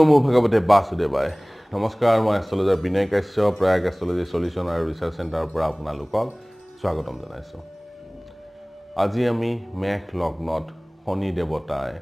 নমো ভগৱতে বাসুদেৱাই নমস্কাৰ মই astrologer Vinay Kashyap Prayag astrology solution আৰু ৰিচাৰ্চ চেণ্টাৰৰ পৰা আপোনালোকক স্বাগতম জনাইছোঁ। আজি আমি মেঘ লগ্নত শনি দেৱতাই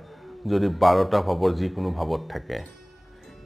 যদি বাৰটা ভাৱৰ যিকোনো ভাৱত থাকে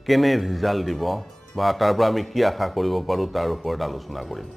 কেনে ৰিজাল্ট দিব বা তাৰ পৰা আমি কি আশা কৰিব পাৰোঁ তাৰ ওপৰত আলোচনা কৰিম।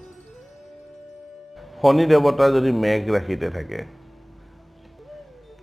শনি দেৱতা যদি মেঘ ৰাশিতে থাকে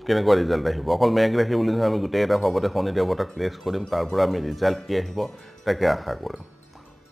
কেনেকুৱা ৰিজাল্ট আহিব? অকল মেঘ ৰাশি বুলি নহয় আমি গোটেইকেইটা ভাৱতে শনি দেৱতাক প্লেচ কৰিম তাৰ পৰা আমি ৰিজাল্ট কি আহিব তাকে আশা কৰিম।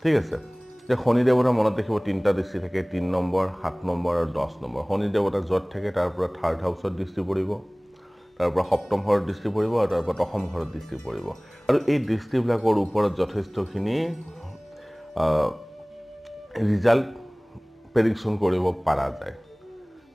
ঠিক আছে? যে শনি দেৱতাৰ মনত দেখিব তিনিটা দৃষ্টি থাকে তিনি নম্বৰ সাত নম্বৰ আৰু দহ নম্বৰ। শনি দেৱতা য'ত থাকে তাৰ পৰা থাৰ্ড হাউচত দৃষ্টি পৰিব তাৰ পৰা সপ্তম ঘৰত দৃষ্টি পৰিব আৰু তাৰ পৰা দশম ঘৰত দৃষ্টি পৰিব। আৰু এই দৃষ্টিবিলাকৰ ওপৰত যথেষ্টখিনি ৰিজাল্ট প্ৰেডিকশ্যন কৰিব পৰা যায়।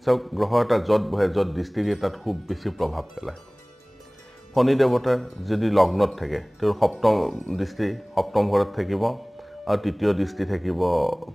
চাওক গ্ৰহ এটা য'ত বহে য'ত দৃষ্টি দিয়ে তাত খুব বেছি প্ৰভাৱ পেলায়। শনি দেৱতাৰ যদি লগ্নত থাকে তেওঁৰ সপ্তম দৃষ্টি সপ্তম ঘৰত থাকিব আৰু তৃতীয় দৃষ্টি থাকিব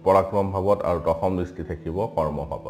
পৰাক্ৰম ভাৱত আৰু দশম দৃষ্টি থাকিব কৰ্মভাৱত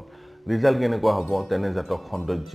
ৰিজাল্ট কেনেকুৱা হ'ব? তেনে জাতক সৌন্দৰ্য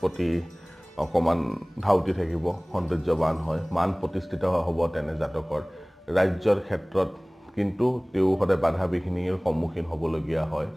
প্ৰতি অকণমান ধাউতি থাকিব সৌন্দৰ্যৱান হয় মান প্ৰতিষ্ঠিত হ'ব তেনে জাতকৰ। ৰাজ্যৰ ক্ষেত্ৰত কিন্তু তেওঁ সদায় বাধা বিঘিনিৰ সন্মুখীন হ'বলগীয়া হয়।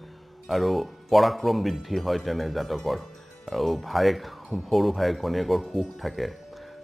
আৰু পৰাক্ৰম বৃদ্ধি হয় তেনে জাতকৰ। আৰু ভায়েক সৰু ভায়েক ভনীয়েকৰ সুখ থাকে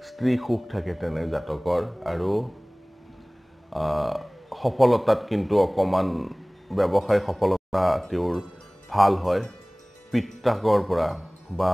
স্ত্ৰী সুখ থাকে তেনে জাতকৰ। আৰু সফলতাত কিন্তু অকণমান ব্যৱসায় সফলতা তেওঁৰ ভাল হয়। পিত্ৰাকৰ পৰা বা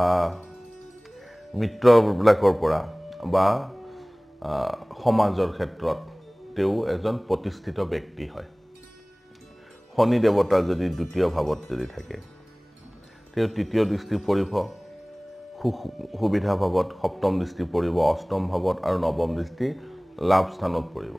মিত্ৰবিলাকৰ পৰা বা সমাজৰ ক্ষেত্ৰত তেওঁ এজন প্ৰতিষ্ঠিত ব্যক্তি হয়। শনি দেৱতা যদি দ্বিতীয় ভাৱত যদি থাকে। তেওঁ তৃতীয় দৃষ্টি পৰিব। সু সুবিধা ভাৱত সপ্তম দৃষ্টি পৰিব অষ্টম ভাৱত আৰু নৱম দৃষ্টি লাভ স্থানত পৰিব।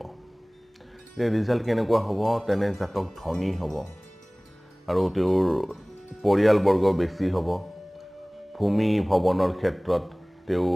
এতিয়া ৰিজাল্ট কেনেকুৱা হ'ব? তেনে জাতক ধনী হ'ব। আৰু তেওঁৰ পৰিয়ালবৰ্গ বেছি হ'ব। ভূমি ভৱনৰ ক্ষেত্ৰত তেওঁ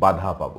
বাধা পাব।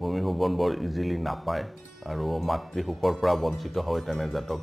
ভূমি ভৱন বৰ ইজিলি নাপায় আৰু মাতৃ সুখৰ পৰা বঞ্চিত হয় তেনে জাতক।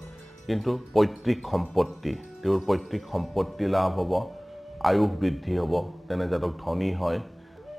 কিন্তু পৈতৃক সম্পত্তি তেওঁৰ পৈতৃক সম্পত্তি লাভ হ'ব। আয়ুস বৃদ্ধি হ'ব। তেনে জাতক ধনী হয়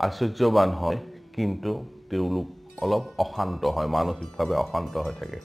আশ্চৰ্যৱান হয় কিন্তু তেওঁলোক অলপ অশান্ত হয় মানসিকভাৱে অশান্ত হৈ থাকে।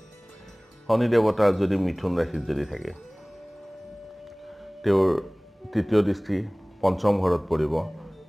শনি দেৱতা যদি মিথুন ৰাশিত যদি থাকে তেওঁৰ তৃতীয় দৃষ্টি পঞ্চম ঘৰত পৰিব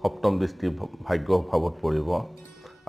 সপ্তম দৃষ্টি ভাগ্য ভাৱত পৰিব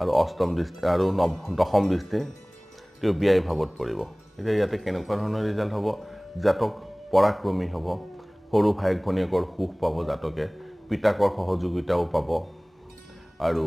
আৰু অষ্টম দৃষ্টি আৰু নৱ দশম দৃষ্টি তেওঁ ব্যয় ভাৱত পৰিব। এতিয়া ইয়াতে কেনেকুৱা ধৰণৰ ৰিজাল্ট হ'ব? জাতক পৰাক্ৰমী হ'ব সৰু ভায়েক ভনীয়েকৰ সুখ পাব জাতকে পিতাকৰ সহযোগিতাও পাব আৰু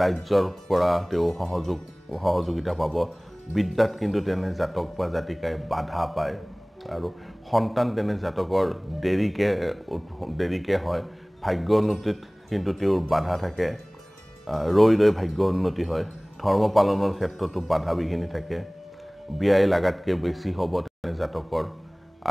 ৰাজ্যৰ পৰা তেওঁ সহযোগ সহযোগিতা পাব। বিদ্যাত কিন্তু তেনে জাতক বা জাতিকাই বাধা পায় আৰু সন্তান তেনে জাতকৰ দেৰিকৈ দেৰিকৈ হয়। ভাগ্য উন্নতিত কিন্তু তেওঁৰ বাধা থাকে। ৰৈ ৰৈ ভাগ্য উন্নতি হয়। ধৰ্ম পালনৰ ক্ষেত্ৰতো বাধা বিঘিনি থাকে। বিয়াই লাগাতকৈ বেছি হ'ব তেনে জাতকৰ।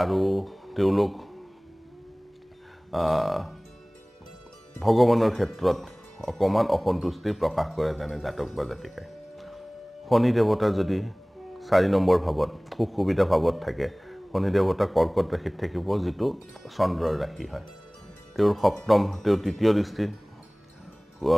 আৰু তেওঁলোক ভগৱানৰ ক্ষেত্ৰত অকণমান অসন্তুষ্টি প্ৰকাশ কৰে তেনে জাতক বা জাতিকাই। শনি দেৱতা যদি চাৰি নম্বৰ ভাৱত সুখ সুবিধা ভাৱত থাকে শনি দেৱতা কৰ্কট ৰাশিত থাকিব যিটো চন্দ্ৰৰ ৰাশি হয়। তেওঁৰ সপ্তম তেওঁৰ তৃতীয় দৃষ্টিত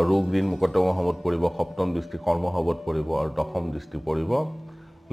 ৰোগ ঋণ মোকদ্দমা ভাৱত পৰিব সপ্তম দৃষ্টি কৰ্মভাৱত পৰিব আৰু দশম দৃষ্টি পৰিব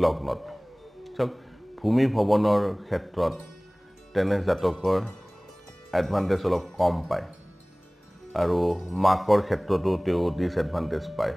লগ্নত। চাওক ভূমি ভৱনৰ ক্ষেত্ৰত তেনে জাতকৰ এডভান্টেজ অলপ কম পায়। আৰু মাকৰ ক্ষেত্ৰতো তেওঁ ডিছএডভান্টেজ পায়।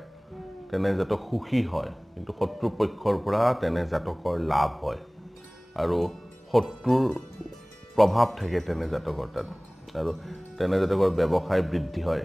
তেনে জাতক সুখী হয় কিন্তু শত্ৰুপক্ষৰ পৰা তেনে জাতকৰ লাভ হয়। আৰু শত্ৰুৰ প্ৰভাৱ থাকে তেনে জাতকৰ তাত। আৰু তেনে জাতকৰ ব্যৱসায় বৃদ্ধি হয়।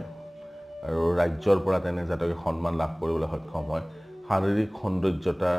আৰু ৰাজ্যৰ পৰা তেনে জাতকে সন্মান লাভ কৰিবলৈ সক্ষম হয়। শাৰীৰিক সৌন্দৰ্যতা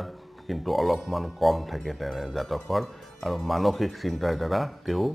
কিন্তু অলপমান কম থাকে তেনে জাতকৰ। আৰু মানসিক চিন্তাৰ দ্বাৰা তেওঁ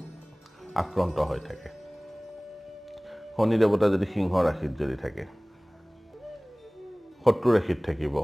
আক্ৰান্ত হৈ থাকে। শনি দেৱতা যদি সিংহ ৰাশিত যদি থাকে শত্ৰু ৰাশিত থাকিব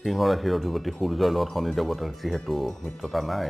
সিংহ ৰাশিৰ অধিপতি সূৰ্যৰ লগত শনি দেৱতাৰ যিহেতু মিত্ৰতা নাই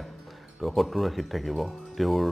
তো শত্ৰু ৰাশিত থাকিব তেওঁৰ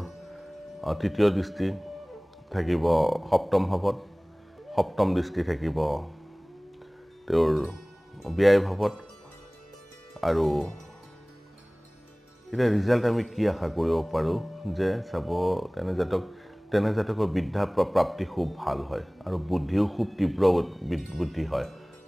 তৃতীয় দৃষ্টি থাকিব সপ্তম ভাৱত সপ্তম দৃষ্টি থাকিব তেওঁৰ ব্যয় ভাৱত আৰু এতিয়া ৰিজাল্ট আমি কি আশা কৰিব পাৰোঁ যে চাব তেনে জাতক তেনে জাতকৰ বিদ্যা প্ৰাপ্তি খুব ভাল হয় আৰু বুদ্ধিও খুব তীব্ৰ বুদ্ধি হয়।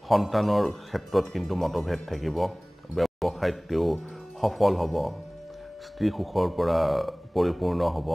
সন্তানৰ ক্ষেত্ৰত কিন্তু মতভেদ থাকিব ব্যৱসায়ত তেওঁ সফল হ'ব স্ত্ৰী সুখৰ পৰা পৰিপূৰ্ণ হ'ব।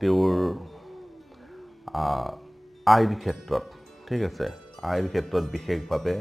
তেওঁৰ আইৰ ক্ষেত্ৰত ঠিক আছে আইৰ ক্ষেত্ৰত বিশেষভাৱে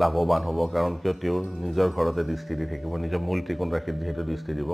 লাভৱান হ'ব কাৰণ কিয় তেওঁৰ নিজৰ ঘৰতে দৃষ্টি দি থাকিব নিজৰ মূল ত্ৰিকোণ ৰাশিত যিহেতু দৃষ্টি দিব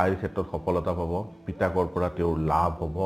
আইৰ ক্ষেত্ৰত সফলতা পাব পিতাকৰ পৰা তেওঁৰ লাভ হ'ব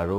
আৰু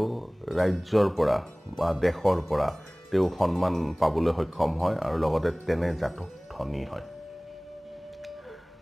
ৰাজ্যৰ পৰা বা দেশৰ পৰা তেওঁ সন্মান পাবলৈ সক্ষম হয় আৰু লগতে তেনে জাতক ধনী হয়।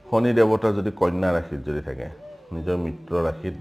শনি দেৱতা যদি কন্যা ৰাশিত যদি থাকে নিজৰ মিত্ৰ ৰাশিত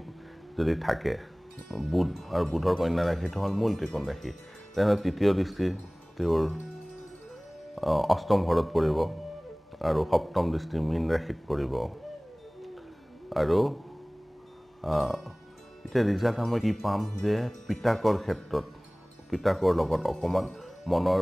যদি থাকে বুধ আৰু বুধৰ কন্যা ৰাশিটো হ'ল মূল ত্ৰিকোণ ৰাশি তেনেহ'লে তৃতীয় দৃষ্টি তেওঁৰ অষ্টম ঘৰত পৰিব আৰু সপ্তম দৃষ্টি মীন ৰাশিত পৰিব। আৰু এতিয়া ৰিজাল্ট আমি কি পাম যে পিতাকৰ ক্ষেত্ৰত পিতাকৰ লগত অকণমান মনৰ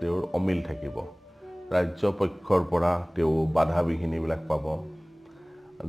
তেওঁৰ অমিল থাকিব। ৰাজ্য পক্ষৰ পৰা তেওঁ বাধা বিঘিনিবিলাক পাব।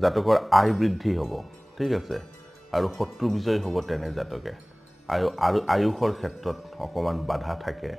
জাতকৰ আয় বৃদ্ধি হ'ব ঠিক আছে? আৰু শত্ৰু বিজয় হ'ব তেনে জাতকে। আয়ু আৰু আয়ুসৰ ক্ষেত্ৰত অকণমান বাধা থাকে।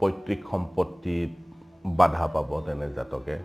পৈতৃক সম্পত্তিত বাধা পাব তেনে জাতকে।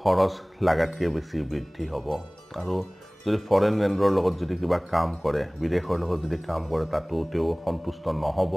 খৰচ লাগাতকৈ বেছি বৃদ্ধি হ'ব। আৰু যদি ফৰেন লেণ্ডৰ লগত যদি কিবা কাম কৰে বিদেশৰ লগত যদি কাম কৰে তাতো তেওঁ সন্তুষ্ট নহ'ব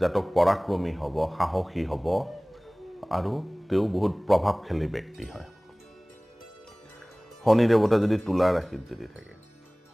জাতক পৰাক্ৰমী হ'ব সাহসী হ'ব আৰু তেওঁ বহুত প্ৰভাৱশালী ব্যক্তি হয়। শনি দেৱতা যদি তোলা ৰাশিত যদি থাকে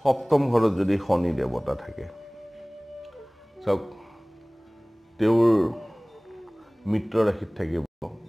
সপ্তম ঘৰত যদি শনি দেৱতা থাকে চাওক তেওঁৰ মিত্ৰ ৰাশিত থাকিব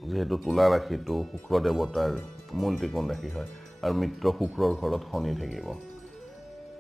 যিহেতু তোলা ৰাশিটো শুক্ৰ দেৱতাৰ মূল ত্ৰিকোণ ৰাশি হয় আৰু মিত্ৰ শুক্ৰৰ ঘৰত শনি থাকিব।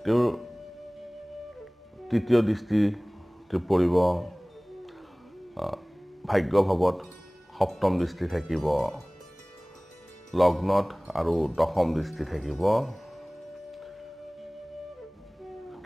তেওঁৰ তৃতীয় দৃষ্টি পৰিব ভাগ্যভাৱত সপ্তম দৃষ্টি থাকিব লগ্নত আৰু দশম দৃষ্টি থাকিব।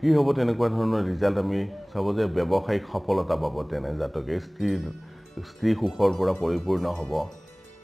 কি হ'ব তেনেকুৱা ধৰণৰ ৰিজাল্ট আমি চাব যে ব্যৱসায়িক সফলতা পাব তেনে জাতকে স্ত্ৰীৰ স্ত্ৰী সুখৰ পৰা পৰিপূৰ্ণ হ'ব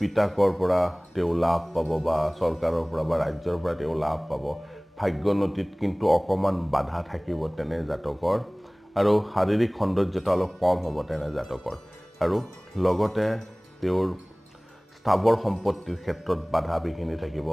পিতাকৰ পৰা তেওঁ লাভ পাব বা চৰকাৰৰ পৰা বা ৰাজ্যৰ পৰা তেওঁ লাভ পাব ভাগ্যনতিত কিন্তু অকণমান বাধা থাকিব তেনে জাতকৰ আৰু শাৰীৰিক সৌন্দৰ্যতা অলপ কম হ'ব তেনে জাতকৰ। আৰু লগতে তেওঁৰ স্থাৱৰ সম্পত্তিৰ ক্ষেত্ৰত বাধা বিঘিনি থাকিব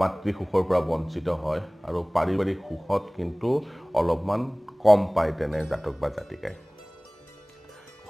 মাতৃ সুখৰ পৰা বঞ্চিত হয় আৰু পাৰিবাৰিক সুখত কিন্তু অলপমান কম পায় তেনে জাতক বা জাতিকাই।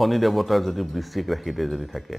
শনি দেৱতাৰ যদি বৃশ্চিক ৰাশিতে যদি থাকে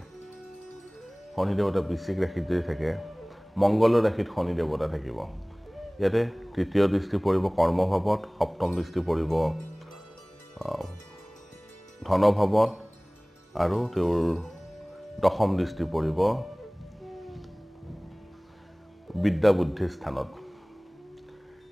শনি দেৱতা বৃশ্চিক ৰাশিত যদি থাকে মংগলৰ ৰাশিত শনি দেৱতা থাকিব। ইয়াতে তৃতীয় দৃষ্টি পৰিব কৰ্মভাৱত সপ্তম দৃষ্টি পৰিব ধনভাৱত আৰু তেওঁৰ দশম দৃষ্টি পৰিব বিদ্যা বুদ্ধিৰ স্থানত।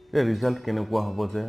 এতিয়া ৰিজাল্ট কেনেকুৱা হ'ব যে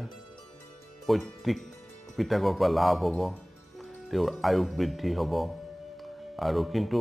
পৈতৃক পিতাকৰ পৰা লাভ হ'ব তেওঁৰ আয়ুস বৃদ্ধি হ'ব। আৰু কিন্তু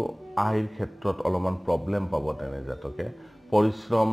আইৰ ক্ষেত্ৰত অলপমান প্ৰব্লেম পাব তেনে জাতকে। পৰিশ্ৰম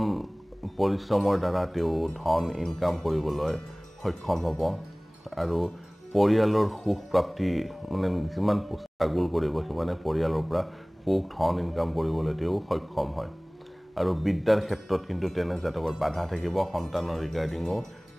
পৰিশ্ৰমৰ দ্বাৰা তেওঁ ধন ইনকাম কৰিবলৈ সক্ষম হ'ব। আৰু পৰিয়ালৰ সুখ প্ৰাপ্তি মানে যিমান ষ্ট্ৰাগুল কৰিব সিমানে পৰিয়ালৰ পৰা সুখ ধন ইনকাম কৰিবলৈ তেওঁ সক্ষম হয়। আৰু বিদ্যাৰ ক্ষেত্ৰত কিন্তু তেনে জাতকৰ বাধা থাকিব সন্তানৰ ৰিগাৰ্ডিঙো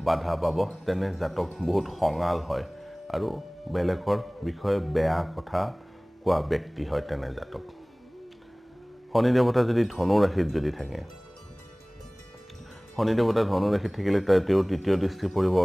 বাধা পাব। তেনে জাতক বহুত খঙাল হয়। আৰু বেলেগৰ বিষয়ে বেয়া কথা কোৱা ব্যক্তি হয় তেনে জাতক। শনি দেৱতা যদি ধনু ৰাশিত যদি থাকে শনি দেৱতা ধনু ৰাশিত থাকিলে তেওঁৰ তৃতীয় দৃষ্টি পৰিব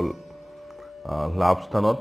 লাভ স্থানত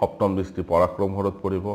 সপ্তম দৃষ্টি পৰাক্ৰম ঘৰত পৰিব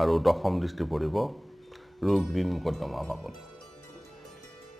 আৰু দশম দৃষ্টি পৰিব ৰোগ ঋণ মোকদ্দমা ভাৱত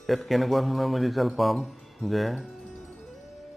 ইয়াত কেনেকুৱা ধৰণৰ আমি ৰিজাল্ট পাম যে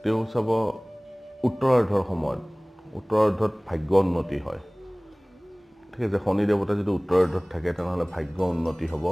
তেওঁ চাব উত্তৰাৰ্ধৰ সময়ত উত্তৰাৰ্ধত ভাগ্য উন্নতি হয়। ঠিক আছে শনি দেৱতা যদি উত্তৰাৰ্ধত থাকে তেনেহ'লে ভাগ্য উন্নতি হ'ব।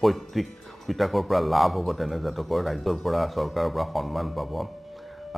পৈতৃক পিতাকৰ পৰা লাভ হ'ব তেনে জাতকৰ ৰাজ্যৰ পৰা চৰকাৰৰ পৰা সন্মান পাব।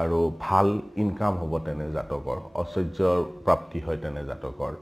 আৰু ভাল ইনকাম হ'ব তেনে জাতকৰ ঐশ্বৰ্যৰ প্ৰাপ্তি হয় তেনে জাতকৰ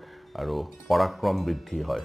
আৰু পৰাক্ৰম বৃদ্ধি হয়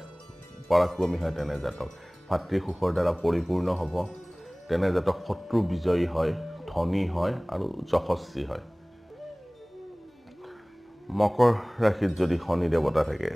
পৰাক্ৰমী হয় তেনে জাতক। ভাতৃ সুখৰ দ্বাৰা পৰিপূৰ্ণ হ'ব তেনে জাতক শত্ৰু বিজয়ী হয় ধনী হয় আৰু যশস্বী হয়। মকৰ ৰাশিত যদি শনি দেৱতা থাকে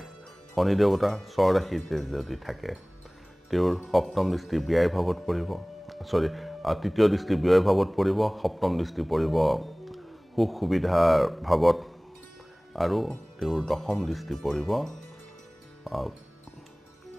শনি দেৱতা স্বৰ ৰাশিতে যদি থাকে তেওঁৰ সপ্তম দৃষ্টি ব্যয় ভাৱত পৰিব চৰি তৃতীয় দৃষ্টি ব্যয় ভাৱত পৰিব সপ্তম দৃষ্টি পৰিব সুখ সুবিধাৰ ভাৱত আৰু তেওঁৰ দশম দৃষ্টি পৰিব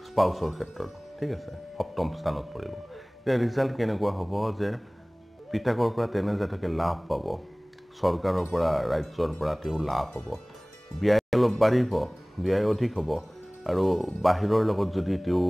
স্পাউচৰ ক্ষেত্ৰত ঠিক আছে সপ্তম স্থানত পৰিব। এতিয়া ৰিজাল্ট কেনেকুৱা হ'ব যে পিতাকৰ পৰা তেনে জাতকে লাভ পাব। চৰকাৰৰ পৰা ৰাজ্যৰ পৰা তেওঁ লাভ হ'ব। ব্যয় অলপ বাঢ়িব ব্যয় অধিক হ'ব। আৰু বাহিৰৰ লগত যদি তেওঁ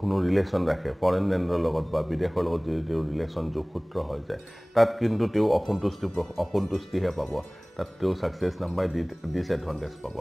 কোনো ৰিলেশ্যন ৰাখে ফৰেইন লেণ্ডৰ লগত বা বিদেশৰ লগত যদি তেওঁ ৰিলেশ্যন যোগসূত্ৰ হৈ যায় তাত কিন্তু তেওঁ অসন্তুষ্টি অসন্তুষ্টিহে পাব। তাত তেওঁ ছাকচেছ নাম্বাৰ ডি ডিছএডভান্টেজ পাব।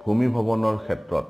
ভূমি ভৱনৰ ক্ষেত্ৰত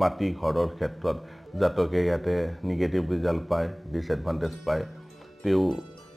মাটি ঘৰৰ ক্ষেত্ৰত জাতকে ইয়াতে নিগেটিভ ৰিজাল্ট পায় ডিছএডভান্টেজ পায়। তেওঁ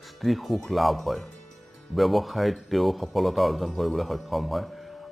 স্ত্ৰী সুখ লাভ হয়। ব্যৱসায়ত তেওঁ সফলতা অৰ্জন কৰিবলৈ সক্ষম হয়।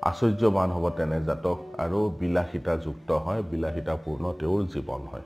আশ্চৰ্যবান হ'ব তেনে জাতক আৰু বিলাসিতাযুক্ত হয় বিলাসিতাপূৰ্ণ তেওঁৰ জীৱন হয়।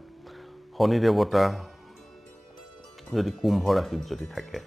শনি দেৱতা যদি কুম্ভ ৰাশিত যদি থাকে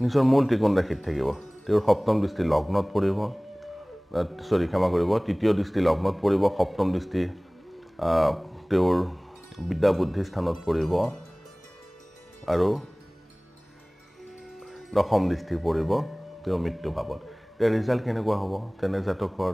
নিজৰ মূল ত্ৰিকোণ ৰাশিত থাকিব। তেওঁৰ সপ্তম দৃষ্টি লগ্নত পৰিব চৰি ক্ষমা কৰিব। তৃতীয় দৃষ্টি লগ্নত পৰিব সপ্তম দৃষ্টি তেওঁৰ বিদ্যা বুদ্ধি স্থানত পৰিব। আৰু দশম দৃষ্টি পৰিব তেওঁৰ মৃত্যুভাৱত এতিয়া ৰিজাল্ট কেনেকুৱা হ'ব? তেনে জাতকৰ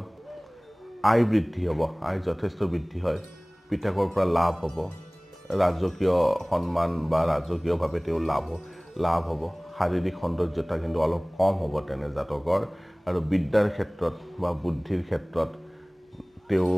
আয় বৃদ্ধি হ'ব আয় যথেষ্ট বৃদ্ধি হয় পিতাকৰ পৰা লাভ হ'ব ৰাজকীয় সন্মান বা ৰাজকীয়ভাৱে তেওঁ লাভ লাভ হ'ব শাৰীৰিক সৌন্দৰ্যতা কিন্তু অলপ কম হ'ব তেনে জাতকৰ আৰু বিদ্যাৰ ক্ষেত্ৰত বা বুদ্ধিৰ ক্ষেত্ৰত তেওঁ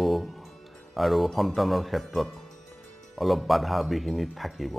আৰু সন্তানৰ ক্ষেত্ৰত অলপ বাধা বিঘিনি থাকিব।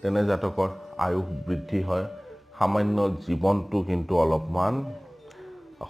তেনে জাতকৰ আয়ুস বৃদ্ধি হয় সামান্য জীৱনটো কিন্তু অলপমান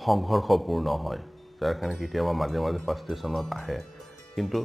সংঘৰ্ষপূৰ্ণ হয় যাৰ কাৰণে কেতিয়াবা মাজে মাজে ফাৰ্ষ্টেশ্যনত আহে। কিন্তু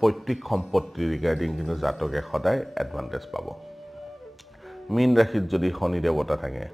পৈতৃক সম্পত্তি ৰিগাৰ্ডিং কিন্তু জাতকে সদায় এডভান্টেজ পাব। মীন ৰাশিত যদি শনি দেৱতা থাকে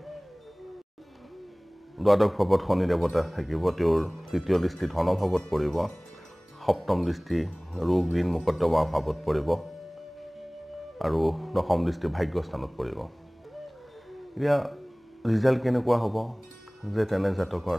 দ্বাদশ ভাৱত শনি দেৱতা থাকিব তেওঁৰ তৃতীয় দৃষ্টি ধনভাৱত পৰিব সপ্তম দৃষ্টি ৰোগ ঋণ মোকদ্দমা ভাৱত পৰিব আৰু দশম দৃষ্টি ভাগ্যস্থানত পৰিব। এতিয়া ৰিজাল্ট কেনেকুৱা হ'ব যে তেনে জাতকৰ?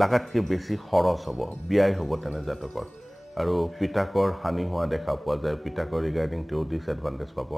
লাগাতকৈ বেছি খৰচ হ'ব ব্যয় হ'ব তেনে জাতকৰ। আৰু পিতাকৰ হানি হোৱা দেখা পোৱা যায় পিতাকৰ ৰিগাৰ্ডিং তেওঁ ডিছএডভান্টেজ পাব।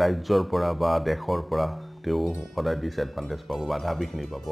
ৰাজ্যৰ পৰা বা দেশৰ পৰা তেওঁ সদায় ডিছএডভান্টেজ পাব বাধা বিঘিনি পাব।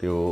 তেওঁ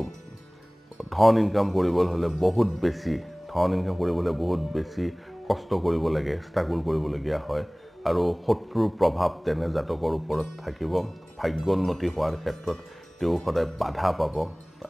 ধন ইনকাম কৰিবলৈ হ'লে বহুত বেছি ধন ইনকাম কৰিবলৈ বহুত বেছি কষ্ট কৰিব লাগে ষ্ট্ৰাগল কৰিবলগীয়া হয়। আৰু শত্ৰুৰ প্ৰভাৱ তেনে জাতকৰ ওপৰত থাকিব। ভাগ্যোন্নতি হোৱাৰ ক্ষেত্ৰত তেওঁ সদায় বাধা পাব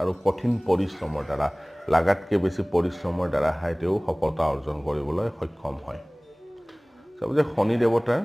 আৰু কঠিন পৰিশ্ৰমৰ দ্বাৰা লাগাতকৈ বেছি পৰিশ্ৰমৰ দ্বাৰাহে তেওঁ সফলতা অৰ্জন কৰিবলৈ সক্ষম হয়। চাব যে শনি দেৱতাৰ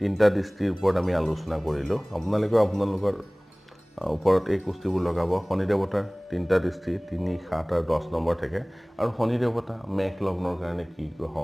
তিনিটা দৃষ্টিৰ ওপৰত আমি আলোচনা কৰিলোঁ। আপোনালোকেও আপোনালোকৰ ওপৰত এই কুস্তিবোৰ লগাব। শনি দেৱতাৰ তিনিটা দৃষ্টি তিনি সাত আৰু দহ নম্বৰ থাকে। আৰু শনি দেৱতা মেঘ লগ্নৰ কাৰণে কি গ্ৰহ?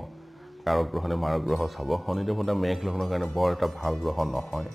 কাৰক গ্ৰহ নে মাৰক গ্ৰহ চাব। শনি দেৱতা মেঘ লগ্নৰ কাৰণে বৰ এটা ভাল গ্ৰহ নহয়।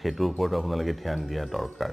সেইটোৰ ওপৰত আপোনালোকে ধ্যান দিয়া দৰকাৰ।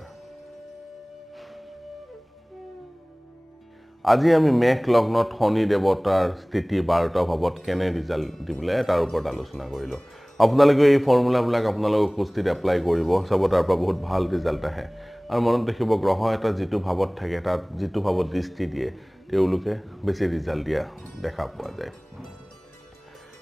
আজি আমি মেঘ লগ্নত শনি দেৱতাৰ স্থিতি বাৰটা ভাৱত কেনে ৰিজাল্ট দিবলৈ তাৰ ওপৰত আলোচনা কৰিলোঁ। আপোনালোকে এই ফৰ্মুলাবিলাক আপোনালোকে কুস্তিত এপ্লাই কৰিব চাব তাৰ পৰা বহুত ভাল ৰিজাল্ট আহে। আৰু মনত ৰাখিব গ্ৰহ এটা যিটো ভাৱত থাকে তাত যিটো ভাৱত দৃষ্টি দিয়ে তেওঁলোকে বেছি ৰিজাল্ট দিয়া দেখা পোৱা যায়।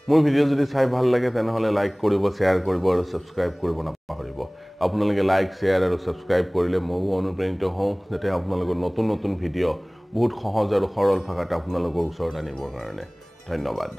মোৰ ভিডিঅ' যদি চাই ভাল লাগে তেনেহ'লে লাইক কৰিব শ্বেয়াৰ কৰিব আৰু ছাবস্ক্ৰাইব কৰিব নাপাহৰিব। আপোনালোকে লাইক শ্বেয়াৰ আৰু ছাবস্ক্ৰাইব কৰিলে ময়ো অনুপ্ৰাণিত হওঁ যাতে আপোনালোকৰ নতুন নতুন ভিডিঅ' বহুত সহজ আৰু সৰল ভাষাত আপোনালোকৰ ওচৰত আনিবৰ কাৰণে। ধন্যবাদ।